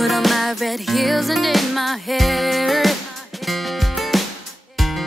Put on my red heels and in my hair.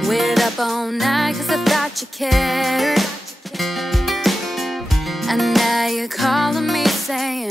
Waited up all night cause I thought you cared. And now you're calling me saying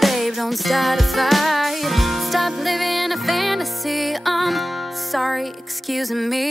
Babe, don't start a fight. Stop living a fantasy. I'm sorry, excuse me.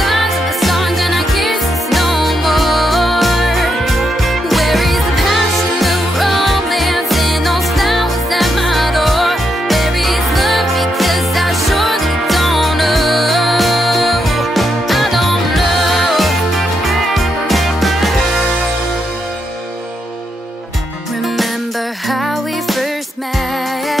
Remember how we first met?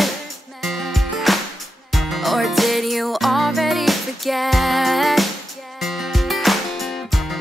Or did you already forget?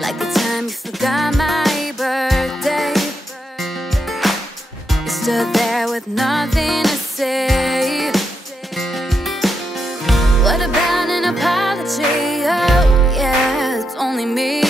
Like the time you forgot my birthday. You stood there with nothing to say. What about an apology? Oh, yeah, it's only me.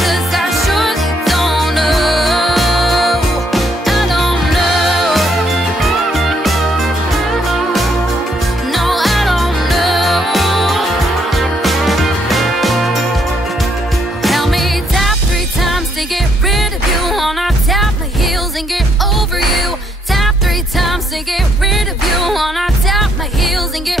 To get rid of you. Wanna tap my heels and get